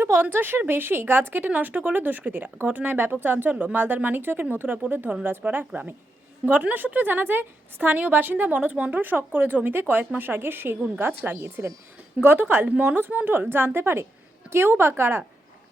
একশো পঞ্চাশের বেশি গাছ কেটে নষ্ট করল দুষ্কৃতীরা। ঘটনায় ব্যাপক চাঞ্চল্য, মালদার মানিকচকের মথুরাপুরের ধনরাজপাড়া গ্রামে। ঘটনা সূত্রে জানা যায়, স্থানীয় বাসিন্দা মনোজ মণ্ডল শখ করে জমিতে কয়েক মাস আগে সেগুন গাছ লাগিয়েছিলেন। গতকাল মনোজ মণ্ডল জানতে পারে, কেউ বা কারা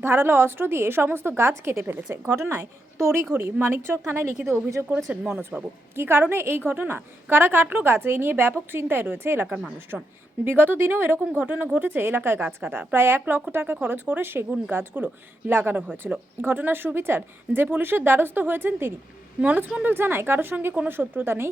ধারালো অস্ত্র দিয়ে সমস্ত গাছ কেটে ফেলেছে। ঘটনায় তড়িঘড়ি মানিকচক থানায় লিখিত অভিযোগ করেছেন মনোজবাবু। কি কারণে এই ঘটনা? কারা কাটলো গাছ? এই নিয়ে ব্যাপক চিন্তায় রয়েছে এলাকার মানুষজন। বিগত দিনেও এরকম ঘটনা ঘটেছে এলাকায় গাছ কাটা। প্রায় এক লক্ষ টাকা খরচ করে সেগুন গাছগুলো লাগানো হয়েছিল। ঘটনার সুবিচার যে পুলিশের দ্বারস্থ হয়েছেন তিনি। মনোজ মণ্ডল জানায়, কারোর সঙ্গে কোনো শত্রুতা নেই,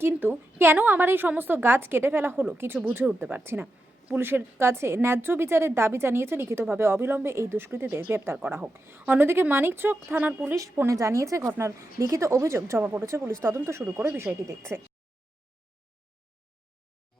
কিন্তু কেন আমার এই সমস্ত গাছ কেটে ফেলা হলো কিছু বুঝে উঠতে পারছি না। পুলিশের কাছে ন্যায্য বিচারের দাবি জানিয়েছে লিখিতভাবে অবিলম্বে এই দুষ্কৃতীদের গ্রেপ্তার করা হোক। অন্যদিকে মানিকচক থানার পুলিশ ফোনে জানিয়েছে ঘটনার লিখিত অভিযোগ জমা পড়েছে পুলিশ তদন্ত শুরু করে বিষয়টি দেখছে।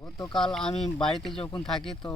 গতকাল আমি বাড়িতে যখন থাকি তো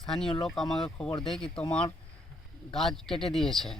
স্থানীয় লোক আমাকে খবর দেয় কি তোমার গাছ কেটে দিয়েছে।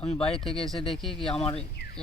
আমি বাড়ি থেকে এসে দেখি কি আমার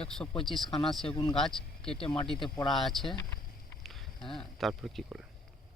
একশো পঁচিশখানা সেগুন গাছ কেটে মাটিতে পড়া আছে। হ্যাঁ। তারপর কি করে?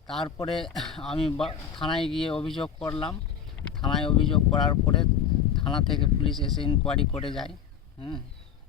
তারপরে আমি বা- থানায় গিয়ে অভিযোগ করলাম। থানায় অভিযোগ করার পরে থানা থেকে পুলিশ এসে ইনকোয়ারি করে যায়। হুম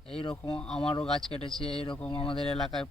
এইরকম আমারও গাছ কেটেছে এইরকম আমাদের এলাকায়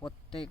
প্রত্যেক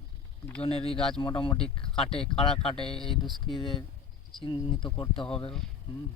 জনেরই গাছ মোটামুটি কাটে কারা কাটে এই দুষ্কৃতীদের চিহ্নিত করতে হবে। হুম।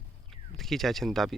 কি চাইছেন দাবি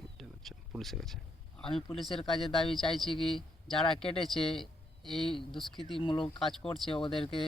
পুলিশের কাছে? আমি পুলিশের কাছে দাবি চাইছি কি যারা কেটেছে এই দুষ্কৃতিমূলক কাজ করছে ওদেরকে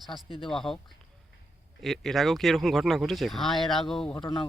শাস্তি দেওয়া হোক। এর আগেও কি এরকম ঘটনা ঘটেছে হ্যাঁ এর আগেও ঘটনা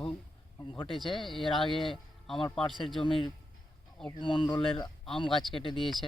ঘটেছে। এর আগে আমার পার্শ্বের জমির উপমণ্ডলের আম গাছ কেটে দিয়েছে।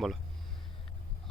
বলো।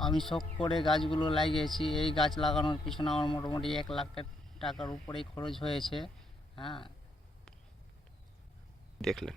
আমি শখ করে গাছগুলো লাগিয়েছি। এই গাছ লাগানোর পিছনে আমার মোটামুটি এক লাখ টাকার উপরেই খরচ হয়েছে। হ্যাঁ। দেখলেন?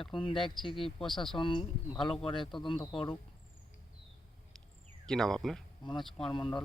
এখন দেখছি কি প্রশাসন ভালো করে তদন্ত করুক। কি নাম আপনার? মনোজ কুমার মণ্ডল।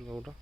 Şurada orada.